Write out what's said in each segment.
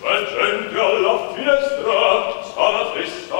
La gente alla finestra sarà trista.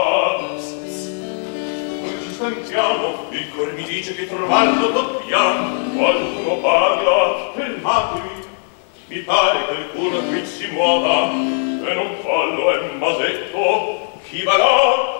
Noi ci stanchiamo, il cor mi dice che trovarlo dobbiamo. Qualcuno parla, fermatevi. Mi pare che qualcuno qui si muova. Se non fallo è masetto, chi va là?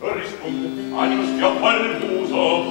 Risponde, anima schiaffa il muso.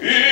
Chi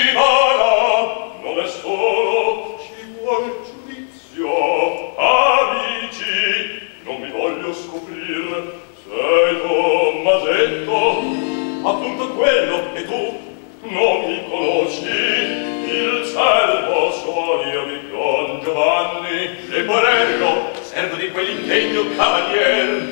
Antonio di Don Giovanni e Borello, servo di quell'impegno cavalier,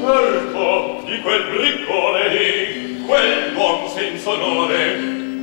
cerco di quel briccone lì, quel buon senso onore.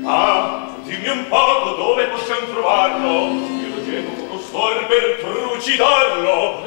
Ah, dimmi un poco dove possiamo trovarlo, io lo gemo con un sfor per trucidarlo.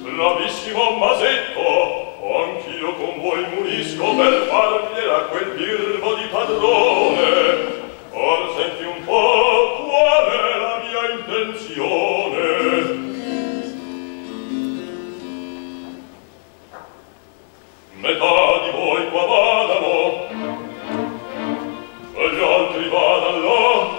Bravissimo Masetto, anch'io con voi munisco per far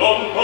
non